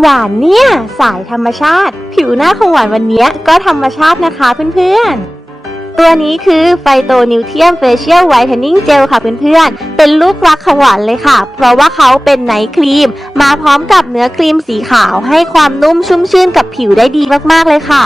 หวานเนี่ย สายธรรมชาติ ผิวหน้าของหวานวันนี้ก็ธรรมชาตินะคะเพื่อนๆ ตัวนี้คือไฟโตนิวเทียมเฟเชียลไวท์เทนนิ่งเจลค่ะเพื่อนๆ เป็นลูกรักของหวานเลยค่ะ เพราะว่าเขาเป็นไนท์ครีม มาพร้อมกับเนื้อครีมสีขาวให้ความนุ่มชุ่มชื่นกับผิวได้ดีมากๆเลยค่ะ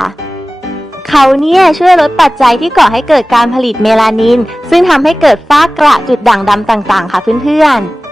เขาเนี่ยช่วยลดปัจจัยที่ก่อให้เกิดการผลิตเมลานิน ซึ่งทำให้เกิดฝ้ากระจุดด่างดำต่างๆ ค่ะเพื่อนๆ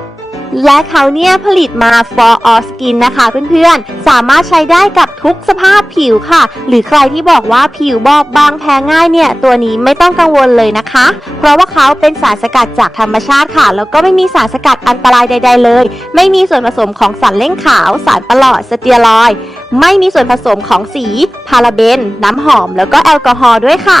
และเขาเนี่ยผลิตมา for all skin นะคะเพื่อนๆ สามารถใช้ได้กับทุกสภาพผิวค่ะ หรือใครที่บอกว่าผิวบอบบางแพ้ง่ายเนี่ย ตัวนี้ไม่ต้องกังวลเลยนะคะ เพราะว่าเขาเป็นสารสกัดจากธรรมชาติค่ะ แล้วก็ไม่มีสารสกัดอันตรายใด ๆ เลย ไม่มีส่วนผสมของสารเล่งขาว สารปลอดสเตียรอยด์ไม่มีส่วนผสมของสี พาราเบน น้ำหอม แล้วก็แอลกอฮอล์ด้วยค่ะ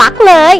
รักเลย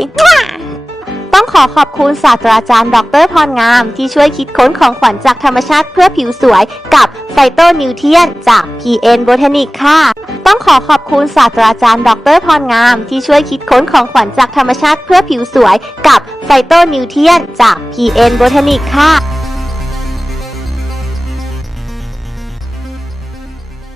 อขอบคุณศาสตราจารย์ ดรพรงาม ที่ช่วยคิดค้นของขวัญจากธรรมชาติเพื่อผิวสวยกับไฟโตนิวเทียนจาก PN Botanic ค่ะ ต้องขอขอบคุณศาสตราจารย์ ดรพรงาม ที่ช่วยคิดค้นของขวัญจากธรรมชาติเพื่อผิวสวยกับไฟโตนิวเทียนจาก PN Botanic ค่ะ